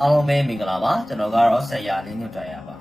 အားလုံးပဲမင်္ဂလာပါကျွန်တော်ကတော့ဆက်ရလင်းညွတ်တိုင်ရပါ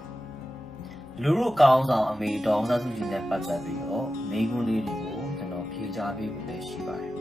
လူလူကောင်းဆောင်အမေတော်အောင်ဆစုကြည်နဲ့ပတ်သက်ပြီးတော့မိကုန်းလေးတွေကိုကျွန်တော်ဖြေချပေးဖို့လည်းရှိပါတယ်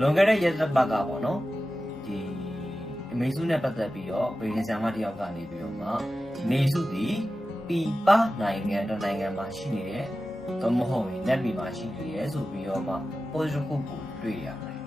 လွန်ခဲ့တဲ့ရက်သက်ပတ်ကပေါ့နော်ဒီအမေစုနဲ့ပတ်သက်ပြီးတော့ဗေဒင်ဆရာမတယောက်ကနေပြီးတော့မှနေစုသည်ပီပနိုင်ငံတစ်နိုင်ငံမှာရှိနေတဲ့သမဟုတ်ရင်လက်ပီမှာရှိနေရဲဆိုပြီးတော့မှ post တစ်ခုကိုတွေ့ရပါတယ်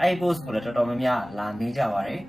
အဲ့ဒီ post ကိုလည်းတော်တော်များများလာမေးကြပါတယ်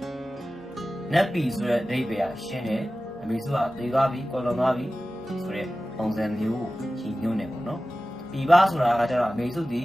နက်ပီဆိုတဲ့ဒိတ်ပဲရှင်းတယ်အမေစုကသေသွားပြီကော်လွန်သွားပြီဆိုတဲ့ပုံစံမျိုးကိုကြီးညွှန်းနေပေါ့နော်ပီပါဆိုတာကကျတော့အမေစုဒီ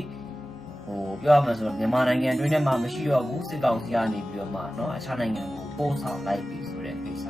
ဟိုပြောရမှာဆိုတော့မြန်မာနိုင်ငံအတွင်းထဲမှာမရှိတော့ဘူးစစ်ကောင်စီကနေပြီးတော့မှเนาะအခြားနိုင်ငံကိုပို့ဆောင်လိုက်ပြီဆိုတဲ့ကိစ္စ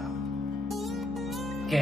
ကဲ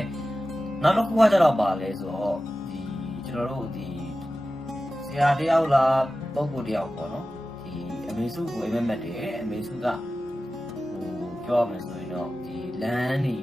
နောက်တစ်ခုကကျတော့ပါလဲဆိုတော့ဒီကျွန်တော်တို့ဒီဆရာတယောက်လားပုဂ္ဂိုလ်တယောက်ပေါ့နော်ဒီအမေစုကိုအိမ်မက်မက်တယ်အမေစုကဟိုပြောရမယ်ဆိုရင် ု တော့ဒီလမ်းနေ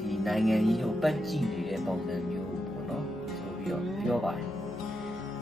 ဒီနိုင်ငံကြီးကိုပတ်ကြည့်နေတဲ့ပုံစံမျိုးပေါ့နော်ဆိုပြီးတော့ပြောပါတယ်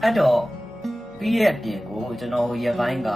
အဲ့တော့ပြီးရဲ့အပြင်ကိုကျွန်တော်ရပိုင်းက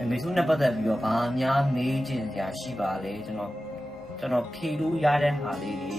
အမေစုနဲ့ပတ်သက်ပြီးတော့ဗာများမေးခြင်းစရာရှိပါလဲကျွန်တော်ကျွန်တော်ဖြေလို့ရတဲ့ဟာလေးတွေ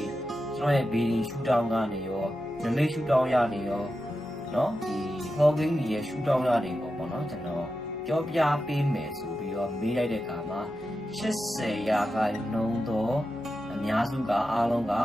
ကျွန်တော်ရဲ့ဘီဒီရှူတောင်းကနေရောနမိတ်ရှူတောင်းရနေရောเนาะဒီဟောဂင်းကြီးရဲ့ရှူတောင်းရနေပေါ့ပေါ့เนาะကျွန်တော် ပြောပြပေးမယ်ဆိုပြီးတော့မေးလိုက်တဲ့အခါမှာ80ရာခိုင်နှုန်းသောအများစုကအားလုံးကဟာ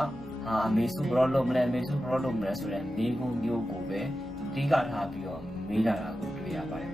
အမေစုဘရောလုံးမလဲအမေစုဘရောလုံးမလဲဆိုတဲ့မိကုန်းမျိုးကိုပဲအဓိကထားပြီးတော့မေးလာတာကိုတွေ့ရပါတယ်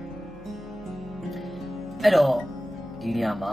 အဲ့တော့ဒီနေရာမှာ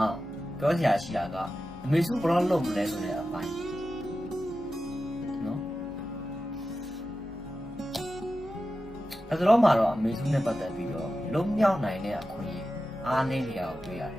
ပြောစရာရှိတာကအမေစုဘရောလုံးမလဲဆိုတဲ့အပိုင်းနော်အဲ့တော့မှတော့အမေစုနဲ့ပတ်သက်ပြီးတော့ လုံးမြောက်နိုင်တဲ့အခွင့်အရေးအားနည်းနေရကိုတွေ့ရတယ်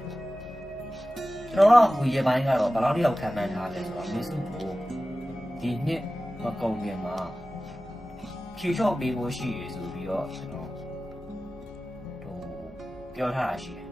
ကျွန်တော်ကဟိုရေပိုင်းကတော့ဘယ်လောက်တယောက်ခံမှန်းထားလဲဆိုတော့အမေစုကိုဒီနှစ်မကုန်ခင်မှာဖြေလျှော့ပေးဖို့ရှိရဆိုပြီးတော့ကျွန်တော်ဟိုပြောထားတာရှိတယ်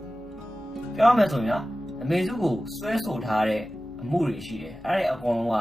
ပြောရမယ်ဆိုရင်အမေစုကိုဆွဲဆိုထားတဲ့အမှုတွေရှိတယ်အဲ့ဒီအကုန်လုံးက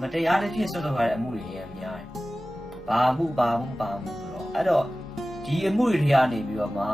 မတရားတစ်ဖြစ်ဆွဲဆိုထားတဲ့အမှုတွေရများတယ်ဘာမှုဘာမှုဘာမှုဆိုတော့အဲ့တော့ ဒီအမှုတွေတွေကနေပြီးတော့မှ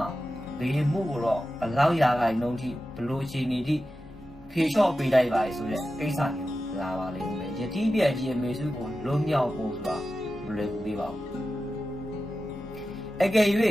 ဒီအမှုကိုတော့အလောက်ရာခိုင်နှုန်းထိဘလို့အခြေအနေထိဖြေလျှော့ပေးလိုက်ပါလေဆိုတဲ့ကိစ္စမျိုးလာပါလိမ့်မယ်ယတိပြည့်ကြီးအမေစုကိုလုံးမြောက်ဖို့ဆိုတာမလွယ်ဘူးသေးပါဘူးအကယ်၍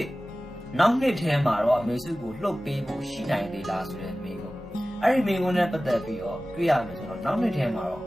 နောက်နှစ်ထဲမှာတော့အမေစုကိုလှုပ်ပေးဖို့ရှိနိုင်သေးလားဆိုတဲ့မိကုန်းအဲ့ဒီမိကုန်းနဲ့ပတ်သက်ပြီးတော့တွေ့ရမယ်ဆိုတော့နောက်နှစ်ထဲမှာတော့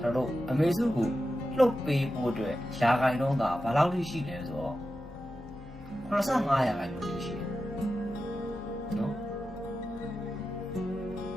ကျွန်တော်တို့အမေစုကိုလှုပ်ပေးဖို့အတွက်ရာခိုင်နှုန်းကဘယ်လောက်ထိရှိလဲဆိုတော့ 85ရာခိုင်နှုန်းထိရှိတယ်နော်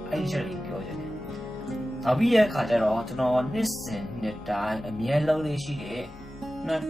အဲ့ဒီချက်လေးပြောချင်တယ်နောက်ပြီးရဲ့အခါကျတော့ကျွန်တော်နှစ်စဉ်နှစ်တိုင်းအမြဲလုံးလေးရှိတယ်နှစ်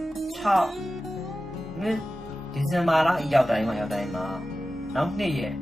6နှစ်ဒီဇင်ဘာလအရောက်တိုင်းမှာရောက်တိုင်းမှာနောက်နှစ်ရဲ့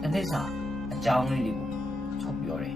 တစ်နှစ်စာအကြောင်းလေးတွေကိုချုပ်ပြောတယ်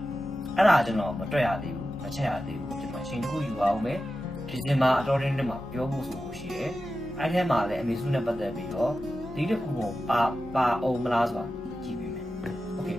အဲ့ဒါကျွန်တော်မတွေ့ရသေးဘူးမချက်ရသေးဘူးကျွန်တော်ရှင်တစ်ခုယူအောင်မယ်ဒီဇင်ဘာအတော်တင်းတင်းမှာပြောဖို့ဆိုလို့ရှိတယ် အဲ့ထဲမှာလည်းအမေစုနဲ့ပတ်သက်ပြီးတော့ဒီတစ်ခုကိုပါပါအောင်မလားဆိုတာကြည့်ပြီးမယ်โอเค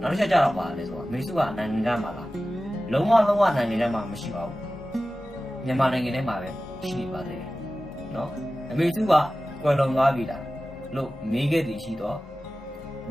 နောက်တစ်ချက်ကြတော့ပါလဲဆိုတော့အမေစုကနိုင်ငံခြားမှာလားလုံးဝလုံးဝနိုင်ငံထဲမှာမရှိပါဘူးမြန်မာနိုင်ငံထဲမှာပဲရှိနေပါသေးတယ်เนาะအမေစုကကွယ်လွန်သွားပြီလားလို့မေးခဲ့သည်ရှိတော့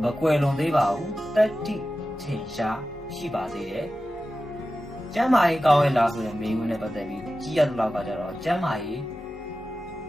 မကွယ်လွန်သေးပါဘူးတက်တိချိန်ရှားရှိပါသေးတယ်ကျမ်းမာရေးကောင်းရဲ့လားဆိုရင်မေးခွန်းနဲ့ပတ်သက်ပြီးကြီးရတော့ကကြတော့ကျမ်းမာရေး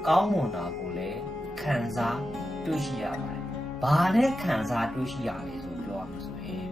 ကောင်းမွန်တာကိုလည်းခံစားတွေ့ရှိရပါတယ်။ဘာနဲ့ခံစားတွေ့ရှိရလဲဆိုပြောရမှာဆိုရင်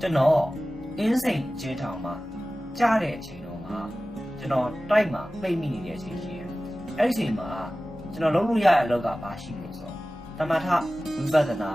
ကျွန်တော်အင်းစိန်ကျေးထောင်မှာကြားတဲ့အချိန်တော့ကကျွန်တော်တိုက်မှာပိတ်မိနေတဲ့အချိန်ရှိတယ်။အဲ့ဒီအချိန်မှာကျွန်တော်လုပ်လို့ရတဲ့အလုပ်ကဘာရှိလဲဆိုတော့တမထဝိပဿနာ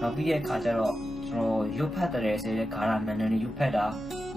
နောက်ပြီးတဲ့အခါကျတော့ကျွန်တော်ရုပ်ဖတ်တဲ့ဆိုတဲ့ဂါရမန်နယ်ရုပ်ဖတ်တာ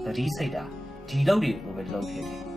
သတိစိတ်တာဒီလုပ်တွေကိုပဲလုပ်ဖြစ်တယ်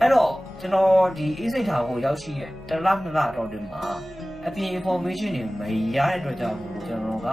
အဲ့တော့ကျွန်တော်ဒီအေးစိတ်ထားကိုရောက်ရှိတဲ့တစ်လနှစ်လတော့တင်မှာအပြင် information တွေမရတဲ့အတွက်ကြောင့်ကျွန်တော်က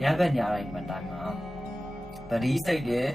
ညဘက်ညတိုင်းမတိုင်းမှာသတိစိတ်တဲ့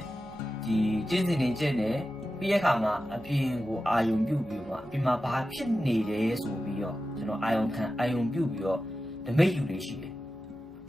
ဒီကျင့်စဉ်တွေကျင့်တယ်ပြီးရခါမှာအပြင်ကိုအာယုံပြုတ်ပြီးတော့အပြင်မှာဘာဖြစ်နေလဲဆိုပြီးတော့ကျွန်တော်အာယုံခံအာယုံပြုတ်ပြီးတော့ဓမိတ်ယူလေးရှိတယ်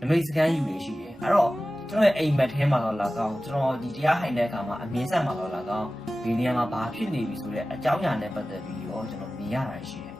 ဓမိတ်စကန်ယူလေးရှိတယ်အဲ့တော့ ကျွန်တော်ရဲ့အိမ်မက်ထဲမှာတော့လာကောင်းကျွန်တော်ဒီတရားဟိုင်တဲ့အခါမှာအမြင်ဆက်မှာတော့လာကောင်းဒီနေရာမှာဘာဖြစ်နေပြီဆိုတော့အကြောင်းအရာနဲ့ပတ်သက်ပြီးတော့ကျွန်တော်မြင်ရတာရှိတယ်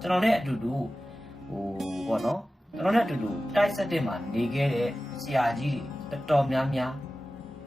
ကျွန်တော်နဲ့အတူတူဟိုပေါ့နော်ကျွန်တော်နဲ့အတူတူတိုက်ဆက်တဲ့မှာနေခဲ့တဲ့ဆရာကြီးတွေတော်တော်များများ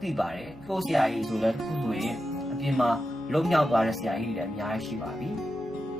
သိပါတယ်ကိုဆရာကြီးဆိုလည်းခုဆိုရင်အပြင်မှာလုံးမြောက်သွားတဲ့ဆရာကြီးတွေလည်းအများကြီးရှိပါပြီ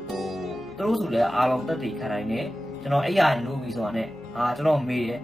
ဟိုသူတို့ဆိုလည်းအားလုံးတက်တည်ခံနိုင်တယ်ကျွန်တော်အဲ့ရရင်လို့ပြီဆိုတာနဲ့အာကျွန်တော်မေးတယ်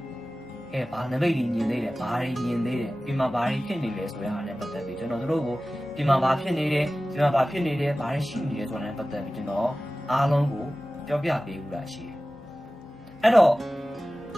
အဲဘာနမိတ်ကြီးညင်သေးတယ်ဘာတွေညင်သေးတယ်ပြင်မှာဘာတွေဖြစ်နေလဲဆိုတဲ့ဟာနဲ့ပတ်သက်ပြီးကျွန်တော်တို့ကိုပြင်မှာဘာဖြစ်နေတယ်ပြင်မှာဘာဖြစ်နေတယ်ဘာတွေရှိနေတယ်ဆိုတာနဲ့ပတ်သက်ပြီးကျွန်တော်အားလုံးကိုပြောပြပေးဦးတာရှိတယ်အဲ့တော့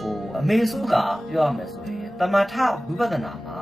ဟိုအမေစုကပြောရမယ်ဆိုရင်တမထဝိပဿနာမှာ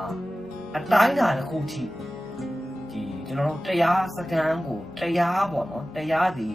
အတိုင်းအတာတစ်ခုထိဒီကျွန်တော်တို့တရားစကန်ကိုတရားပေါ့နော်တရားဒီ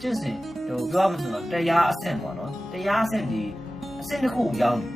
ကျင့်စဉ်ဟိုပြောရမယ်ဆိုတော့တရားအဆင့်ပေါ့နော်တရားအဆင့်ဒီအဆင့်တစ်ခုရောက်နေပြီဗျ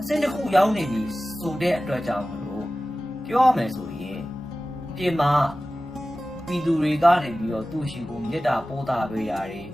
အဆင့်တစ်ခုရောက်နေပြီဆိုတဲ့အတွက်ကြောင့်မလို့ပြောရမယ်ဆိုရင်ပြင်မှာပြည်သူတွေကနေပြီးတော့သူ့ရှိကိုမေတ္တာပို့တာပေးရတယ်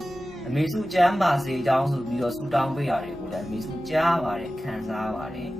အမေစုကျမ်းပါစေကြောင်းဆိုပြီးတော့ဆူတောင်းပေးရတယ်ကိုလည်းအမေစုကြားပါတယ်ခံစားပါတယ်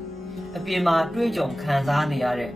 အပြင်မှာတွေ့ကြုံခံစားနေရတဲ့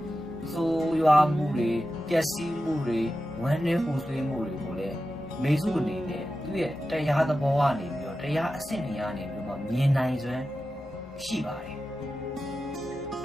ဆိုးရွားမှုတွေပျက်စီးမှုတွေဝမ်းနည်းပူဆွေးမှုတွေကိုလည်းအမေစုအနေနဲ့သူ့ရဲ့တရားသဘောကနေပြီးတော့တရားအဆင့်တွေကနေပြီးတော့မြင်နိုင်စွမ်းရှိပါတယ်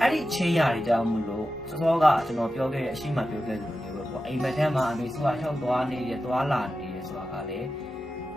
အဲ့ဒီချင်းရာတွေကြောင့်မလို့စောစောကကျွန်တော်ပြောခဲ့တဲ့အရှိမပြောခဲ့သလိုမျိုးပဲပေါ့အိမ်မက်ထဲမှာအမေစုကရောက်သွားနေတယ်သွားလာနေတယ်ဆိုတာကလည်း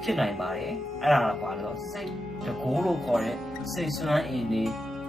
ဖြစ်နိုင်ပါတယ်အဲ့ဒါတော့ပါတော့စိတ်တကိုးလို့ခေါ်တဲ့စိတ်စွမ်းအင်တွေ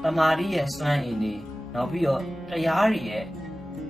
တမာရီရဲ့စွမ်းအင်တွေနောက်ပြီးတော့တရားတွေရဲ့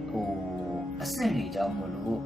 ဟိုအဆင့်တွေကြောင့်မလို့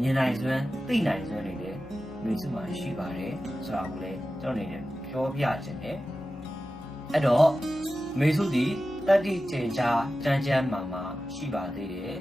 မြင်နိုင်စွမ်းသိနိုင်စွမ်းတွေလည်းမိစုမှာရှိပါတယ်ဆိုတာကိုလည်းကျွန်တော်အနေနဲ့ပြောပြခြင်းနဲ့အဲ့တော့မေစုဒီ တတိတေချာကြမ်းကြမ်းမာမာရှိပါသေးတယ်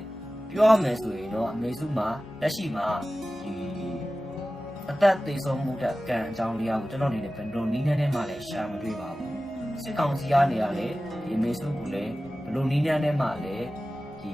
ပြောရမယ်ဆိုရင်တော့အမေစုမှာလက်ရှိမှာဒီအသက်သေးဆုံးမှုတဲ့ကံအကြောင်းတရားကိုကျွန်တော်အနေနဲ့ဘယ်လိုနည်းနဲ့မှလည်းရှာမတွေ့ပါဘူးစစ်ကောင်စီကနေရလေဒီအမေစုကိုလည်းဘယ်လိုနည်းနဲ့မှလည်းဒီ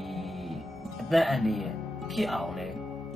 အသက်အန္တရာယ်ဖြစ်အောင်လဲ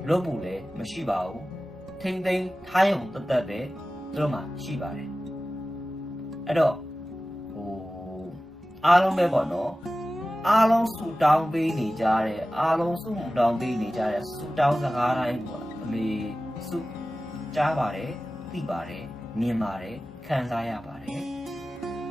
လုပ်ဖို့လည်းမရှိပါဘူးထိမ့်သိမ်းထားရုံတသက်ပဲသူတို့မှရှိပါတယ်အဲ့တော့ဟို အားလုံးပဲပေါ့နော်အားလုံးဆူတောင်းပေးနေကြတဲ့အားလုံးစုမှုတောင်းပေးနေကြတဲ့ဆူတောင်းစကားတိုင်းပေါ့အမေစုကြားပါတယ်သိပါတယ်မြင်ပါတယ်ခံစားရပါတယ်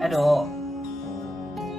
အဲ့တော့ဟို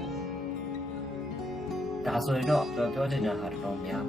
ဒါဆိုရင်တော့ကျွန်တော်ပြောချင်တာဟာတော်တော်များ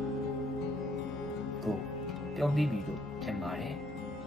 ကိုပြောပြီးပြီလို့ထင်ပါတယ်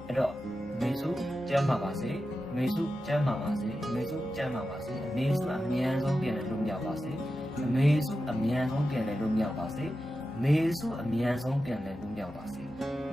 အဲ့တော့မေစုကျမ်းပါပါစေ မေစုကျမ်းပါပါစေမေစုကျမ်းပါပါစေမေစုအမြန်ဆုံးပြန်လဲလို့မြောက်ပါစေအမေစုအမြန်ဆုံးပြန်လဲလို့မြောက်ပါစေမေစုအမြန်ဆုံးပြန်လဲလို့မြောက်ပါစေ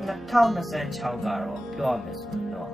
2026ကတော့ပြောရမယ်ဆိုရင်တော့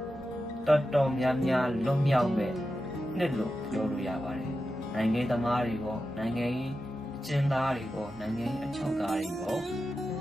တော်တော်များများလွတ်မြောက်မဲ့နှစ်လို့ပြောလို့ရပါတယ်နိုင်ငံသမားတွေရောနိုင်ငံရေးအကျဉ်းသားတွေရောနိုင်ငံရေးအချုပ်သားတွေရော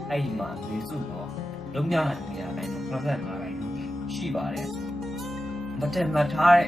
အဲ့ဒီမှာမေစုရောလွတ်မြောက်နိုင်ကြတယ်95ခိုင်နှုန်းရှိပါတယ် မတည်မထားတဲ့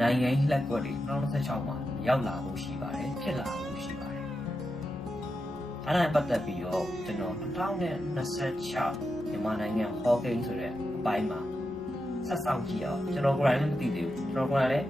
နိုင်ငံရေးလက်ကွက်တွေ2026မှာရောက်လာဖို့ရှိပါတယ်ဖြစ်လာဖို့ရှိပါတယ်အဲ့ဒါနဲ့ပတ်သက်ပြီးတော့ကျွန်တော်2026မြန်မာနိုင်ငံဟော့ကိန်းဆိုတဲ့အပိုင်းမှာဆက်ဆောင်ကြည့်အောင်ကျွန်တော်ကိုယ်တိုင်လည်းမသိသေးဘူးကျွန်တော်ကိုယ်တိုင်လည်း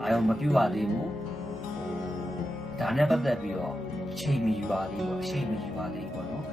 အာရုံမပြုပါသေးဘူးဟိုဒါနဲ့ပတ်သက်ပြီးတော့အချိန်မယူပါသေးဘူးအချိန်မယူပါသေးဘူးပေါ့နော်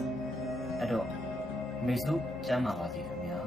အဲ့တော့မေစုကျမ်းပါပါစေခင်ဗျာ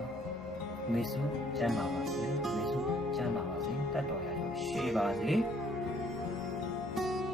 မေစုကျမ်းပါပါစေမေစုကျမ်းပါပါစေတတ်တော်ရရောရှေးပါစေ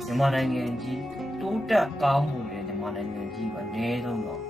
မြန်မာနိုင်ငံကြီးတိုးတက်ကောင်းမှုနဲ့မြန်မာနိုင်ငံကြီးအနည်းဆုံးတော့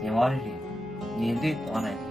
ညီမတွေညီသိသွားနိုင်တယ်